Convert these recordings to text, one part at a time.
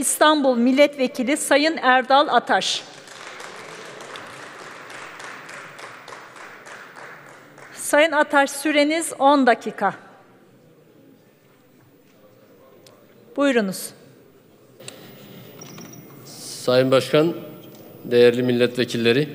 İstanbul Milletvekili Sayın Erdal Ataş. Sayın Ataş süreniz 10 dakika. Buyurunuz. Sayın Başkan, değerli milletvekilleri,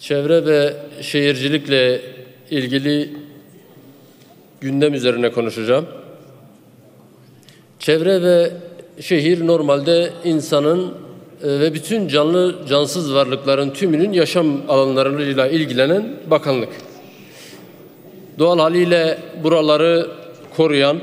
çevre ve şehircilikle ilgili gündem üzerine konuşacağım. Çevre ve şehir normalde insanın e, ve bütün canlı cansız varlıkların tümünün yaşam alanlarıyla ilgilenen bakanlık. Doğal haliyle buraları koruyan,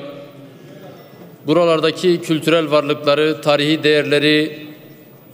buralardaki kültürel varlıkları, tarihi değerleri,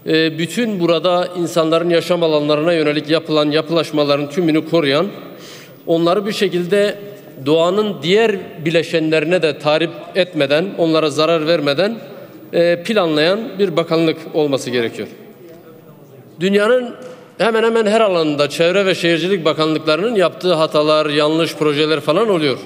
e, bütün burada insanların yaşam alanlarına yönelik yapılan yapılaşmaların tümünü koruyan, onları bir şekilde doğanın diğer bileşenlerine de tarif etmeden, onlara zarar vermeden e, planlayan bir bakanlık olması gerekiyor. Dünyanın hemen hemen her alanında Çevre ve Şehircilik Bakanlıklarının yaptığı hatalar, yanlış projeler falan oluyor.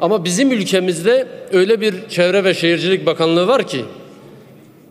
Ama bizim ülkemizde öyle bir Çevre ve Şehircilik Bakanlığı var ki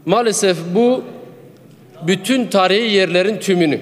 maalesef bu bütün tarihi yerlerin tümünü,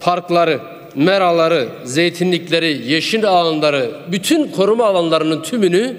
parkları, meraları, zeytinlikleri, yeşil alanları, bütün koruma alanlarının tümünü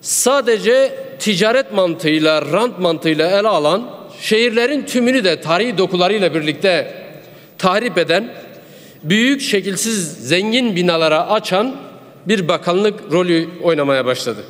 sadece ticaret mantığıyla, rant mantığıyla ele alan, şehirlerin tümünü de tarihi dokularıyla birlikte tahrip eden, büyük şekilsiz zengin binalara açan bir bakanlık rolü oynamaya başladı.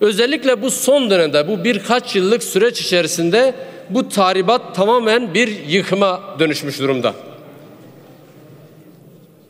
Özellikle bu son dönemde, bu birkaç yıllık süreç içerisinde bu tahribat tamamen bir yıkıma dönüşmüş durumda.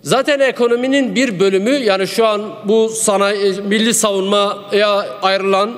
Zaten ekonominin bir bölümü yani şu an bu sanayi milli savunmaya ayrılan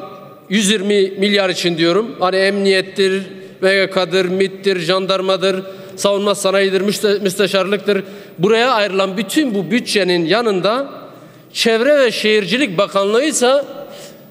120 milyar için diyorum. Hani emniyettir, VGK'dır, MİT'tir, jandarmadır, savunma sanayidir, müste, müsteşarlıktır. Buraya ayrılan bütün bu bütçenin yanında Çevre ve Şehircilik Bakanlığı ise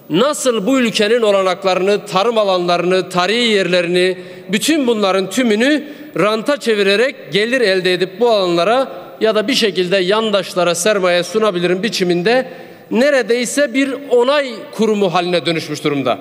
nasıl bu ülkenin olanaklarını, tarım alanlarını, tarihi yerlerini, bütün bunların tümünü ranta çevirerek gelir elde edip bu alanlara ya da bir şekilde yandaşlara sermaye sunabilirim biçiminde neredeyse bir onay kurumu haline dönüşmüş durumda.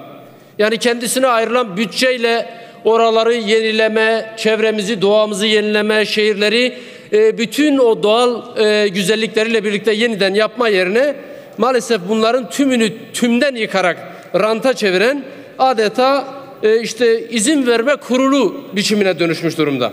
Yani kendisine ayrılan bütçeyle oraları yenileme, çevremizi, doğamızı yenileme, şehirleri e, bütün o doğal e, güzellikleriyle birlikte yeniden yapma yerine maalesef bunların tümünü tümden yıkarak ranta çeviren adeta e, işte izin verme kurulu biçimine dönüşmüş durumda.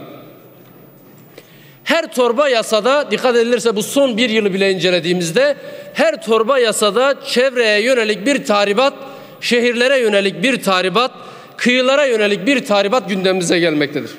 Her torba yasada dikkat edilirse bu son bir yılı bile incelediğimizde her torba yasada çevreye yönelik bir tahribat, şehirlere yönelik bir tahribat, kıyılara yönelik bir tahribat gündemimize gelmektedir.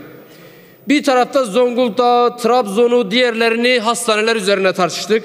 Bir tarafta Zonguldak, Trabzon'u, diğerlerini hastaneler üzerine tartıştık.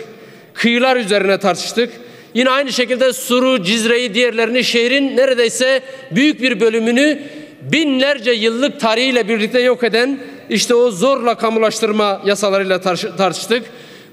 Kıyılar üzerine tartıştık. Yine aynı şekilde Suru, Cizre'yi, diğerlerini şehrin neredeyse büyük bir bölümünü binlerce yıllık tarihiyle birlikte yok eden işte o zorla kamulaştırma yasalarıyla tartıştık.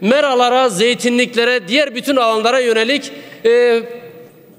Meralara, zeytinliklere, diğer bütün alanlara yönelik e,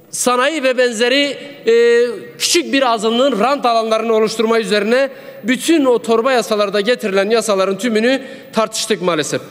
sanayi ve benzeri e, küçük bir azınlığın rant alanlarını oluşturma üzerine bütün o torba yasalarda getirilen yasaların tümünü tartıştık maalesef.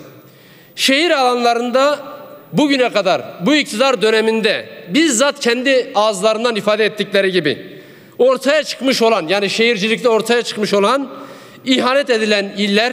Şehir alanlarında bugüne kadar bu iktidar döneminde bizzat kendi ağızlarından ifade ettikleri gibi ortaya çıkmış olan yani şehircilikte ortaya çıkmış olan ihanet edilen iller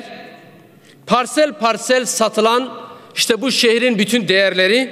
parsel parsel satılan işte bu şehrin bütün değerleri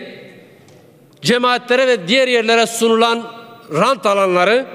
cemaatlere ve diğer yerlere sunulan rant alanları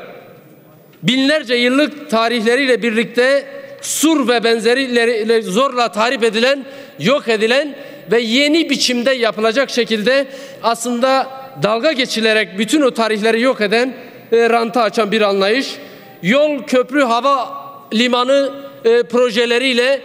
binlerce yıllık tarihleriyle birlikte sur ve benzeriyle zorla tahrip edilen, yok edilen ve yeni biçimde yapılacak şekilde aslında dalga geçilerek bütün o tarihleri yok eden e, ranta açan bir anlayış. Yol, köprü, hava limanı e, projeleriyle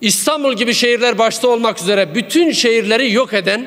İstanbul gibi şehirler başta olmak üzere bütün şehirleri yok eden,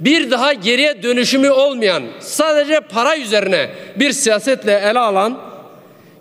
bir daha geriye dönüşümü olmayan, sadece para üzerine bir siyasetle ele alan,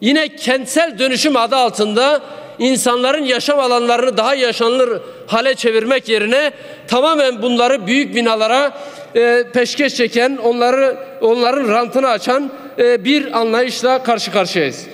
yine kentsel dönüşüm adı altında insanların yaşam alanlarını daha yaşanılır hale çevirmek yerine tamamen bunları büyük binalara e, peşkeş çeken, onları onların rantını açan e, bir anlayışla karşı karşıyayız.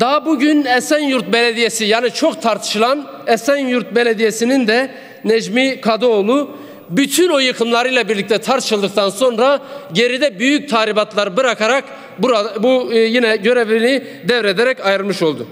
Daha bugün Esenyurt Belediyesi yani çok tartışılan Esenyurt Belediyesi'nin de Necmi Kadıoğlu bütün o yıkımlarıyla birlikte tartışıldıktan sonra geride büyük tahribatlar bırakarak burada, bu e, yine görevini devrederek ayrılmış oldu.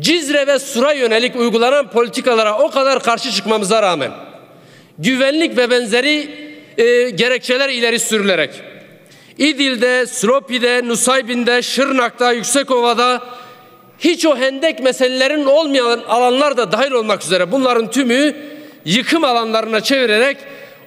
Cizre ve Sur'a yönelik uygulanan politikalara o kadar karşı çıkmamıza rağmen güvenlik ve benzeri e, gerekçeler ileri sürülerek İdil'de, Slopi'de, Nusaybin'de, Şırnak'ta, Yüksekova'da hiç o hendek meselelerin olmayan alanlar da dahil olmak üzere bunların tümü yıkım alanlarına çevirerek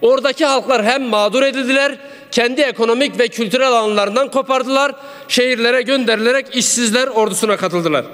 oradaki halklar hem mağdur edildiler, kendi ekonomik ve kültürel alanlarından kopardılar, şehirlere gönderilerek işsizler ordusuna katıldılar.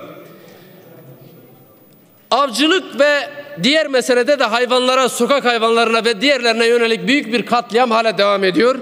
Avcılık ve diğer meselede de hayvanlara, sokak hayvanlarına ve diğerlerine yönelik büyük bir katliam hala devam ediyor.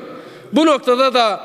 Bu noktada da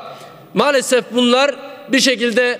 maalesef bunlar bir şekilde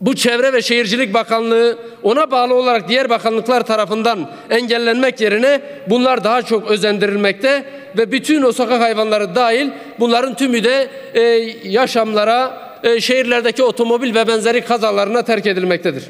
bu Çevre ve Şehircilik Bakanlığı ona bağlı olarak diğer bakanlıklar tarafından engellenmek yerine bunlar daha çok özendirilmekte ve bütün o sokak hayvanları dahil bunların tümü de e, yaşamlara, e, şehirlerdeki otomobil ve benzeri kazalarına terk edilmektedir.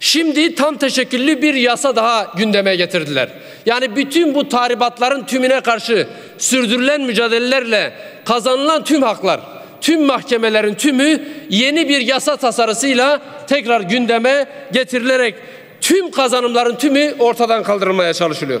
Şimdi tam teşekküllü bir yasa daha gündeme getirdiler. Yani bütün bu tahribatların tümüne karşı sürdürülen mücadelelerle kazanılan tüm haklar, tüm mahkemelerin tümü yeni bir yasa tasarısıyla tekrar gündeme getirilerek tüm kazanımların tümü ortadan kaldırılmaya çalışılıyor.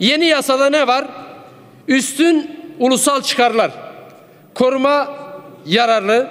Yeni yasada ne var? Üstün ulusal çıkarlar, koruma yararlı,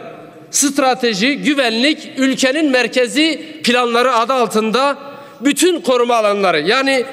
strateji, güvenlik, ülkenin merkezi planları adı altında bütün koruma alanları yani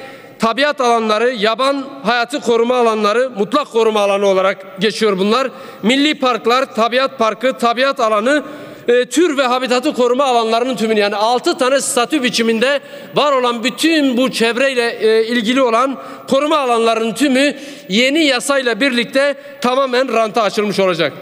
tabiat alanları, yaban hayatı koruma alanları, mutlak koruma alanı olarak geçiyor bunlar. Milli parklar, tabiat parkı, tabiat alanı, e, tür ve habitatı koruma alanlarının tümünü yani altı tane statü biçiminde var olan bütün bu çevreyle e, ilgili olan koruma alanlarının tümü yeni yasayla birlikte tamamen ranta açılmış olacak.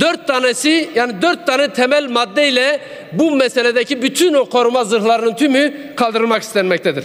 Dört tanesi yani dört tane temel maddeyle bu meseledeki bütün o koruma zırhlarının tümü kaldırılmak istenmektedir.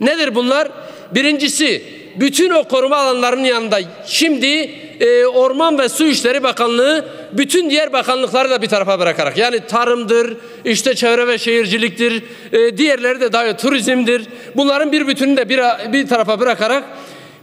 Nedir bunlar? Birincisi bütün o koruma alanlarının yanında şimdi e, Orman ve Su İşleri Bakanlığı bütün diğer bakanlıkları da bir tarafa bırakarak yani tarımdır, işte çevre ve şehirciliktir, e, diğerleri de daha turizmdir. Bunların bir bütününü de bir, bir tarafa bırakarak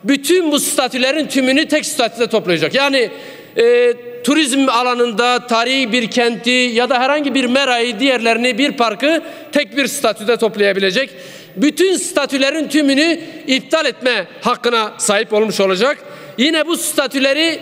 bütün bu statülerin tümünü tek statüde toplayacak. Yani e, turizm alanında tarihi bir kenti ya da herhangi bir merayı diğerlerini bir parkı tek bir statüde toplayabilecek. Bütün statülerin tümünü iptal etme hakkına sahip olmuş olacak. Yine bu statüleri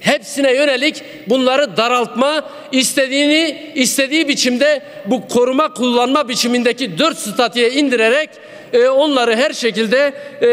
hepsine yönelik bunları daraltma istediğini istediği biçimde bu koruma kullanma biçimindeki dört statüye indirerek e, onları her şekilde e,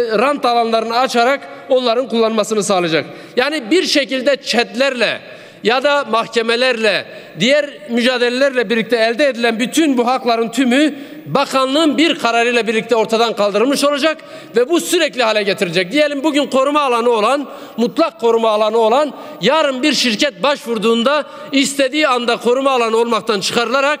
rant alanlarını açarak onların kullanmasını sağlayacak. Yani bir şekilde çetlerle ya da mahkemelerle, diğer mücadelelerle birlikte elde edilen bütün bu hakların tümü bakanlığın bir kararıyla birlikte ortadan kaldırılmış olacak ve bu sürekli hale getirecek. Diyelim bugün koruma alanı olan, mutlak koruma alanı olan yarın bir şirket başvurduğunda istediği anda koruma alanı olmaktan çıkarılarak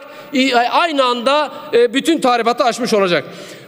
aynı anda e, bütün tahribatı aşmış olacak.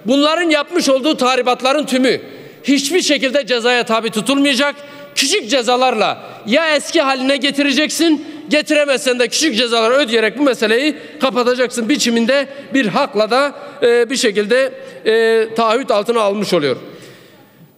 Bunların yapmış olduğu tahribatların tümü hiçbir şekilde cezaya tabi tutulmayacak. Küçük cezalarla ya eski haline getireceksin getiremezsen de küçük cezalar ödeyerek bu meseleyi kapatacaksın biçiminde bir hakla da e, bir şekilde e, taahhüt altına almış oluyor.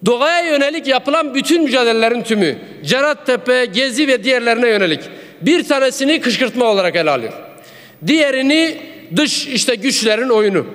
Doğaya yönelik yapılan bütün mücadelelerin tümü Cerattepe, Gezi ve diğerlerine yönelik bir tanesini kışkırtma olarak ele alıyor. Diğerini dış işte güçlerin oyunu.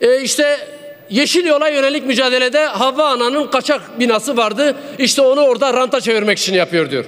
E işte Yeşil yola yönelik mücadelede Havva Ana'nın kaçak binası vardı. İşte onu orada ranta çevirmek için yapıyor diyor.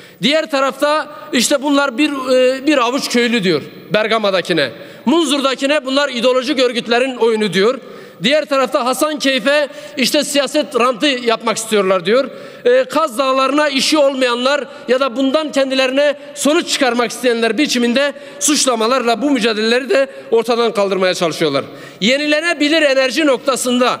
Diğer tarafta işte bunlar bir e, bir avuç köylü diyor Bergama'dakine. Munzur'dakine bunlar ideolojik örgütlerin oyunu diyor. Diğer tarafta Hasan Keyfe işte siyaset rantı yapmak istiyorlar diyor. Ee, Kaz Dağları'na işi olmayanlar ya da bundan kendilerine sonuç çıkarmak isteyenler biçiminde suçlamalarla bu mücadeleleri de ortadan kaldırmaya çalışıyorlar. Yenilenebilir enerji noktasında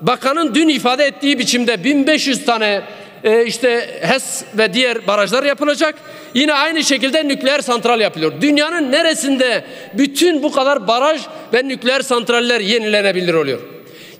bakanın dün ifade ettiği biçimde 1500 tane e, işte HES ve diğer barajlar yapılacak. Yine aynı şekilde nükleer santral yapılıyor. Dünyanın neresinde bütün bu kadar baraj ve nükleer santraller yenilenebilir oluyor?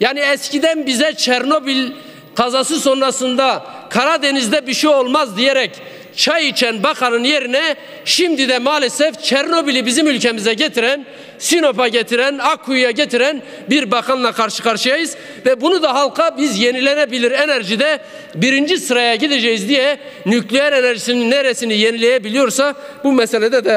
Yani eskiden bize Çernobil kazası sonrasında Karadeniz'de bir şey olmaz diyerek çay içen bakanın yerine şimdi de maalesef Çernobil'i bizim ülkemize getiren, Sinop'a getiren, Akkuyu'ya getiren bir bakanla karşı karşıyayız. Ve bunu da halka biz yenilenebilir enerjide birinci sıraya gideceğiz diye nükleer enerjisinin neresini yenileyebiliyorsa bu meselede de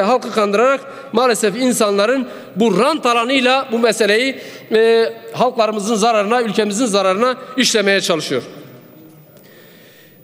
halkı kandırarak maalesef insanların bu rant alanıyla bu meseleyi e, halklarımızın zararına, ülkemizin zararına işlemeye çalışıyor.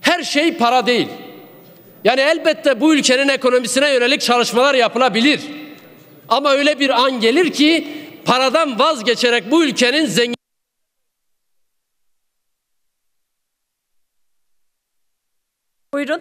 Her şey para değil. Yani elbette bu ülkenin ekonomisine yönelik çalışmalar yapılabilir. Ama öyle bir an gelir ki paradan vazgeçerek bu ülkenin zengin Buyurun.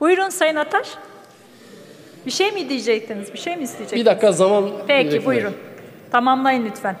Buyurun Sayın Ataş. Bir şey mi diyecektiniz? Bir şey mi isteyecektiniz? bir dakika zaman Peki buyurun. Tamamlayın lütfen.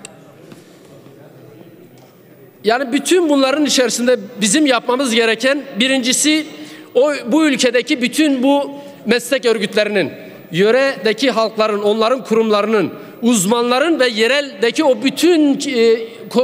Yani bütün bunların içerisinde bizim yapmamız gereken birincisi o bu ülkedeki bütün bu meslek örgütlerinin, yöredeki halkların, onların kurumlarının, uzmanların ve yereldeki o bütün e,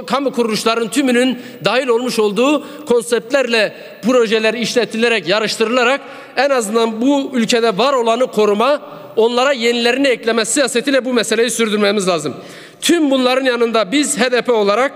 kamu kuruluşların tümünün dahil olmuş olduğu konseptlerle projeler işletilerek, yarıştırılarak en azından bu ülkede var olanı koruma, onlara yenilerini ekleme siyasetiyle bu meseleyi sürdürmemiz lazım. Tüm bunların yanında biz HDP olarak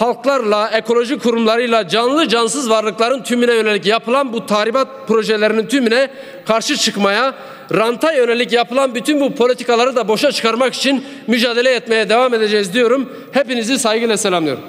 halklarla, ekoloji kurumlarıyla, canlı cansız varlıkların tümüne yönelik yapılan bu tahribat projelerinin tümüne karşı çıkmaya, ranta yönelik yapılan bütün bu politikaları da boşa çıkarmak için mücadele etmeye devam edeceğiz diyorum. Hepinizi saygıyla selamlıyorum.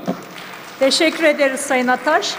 Teşekkür ederiz Sayın Ataş.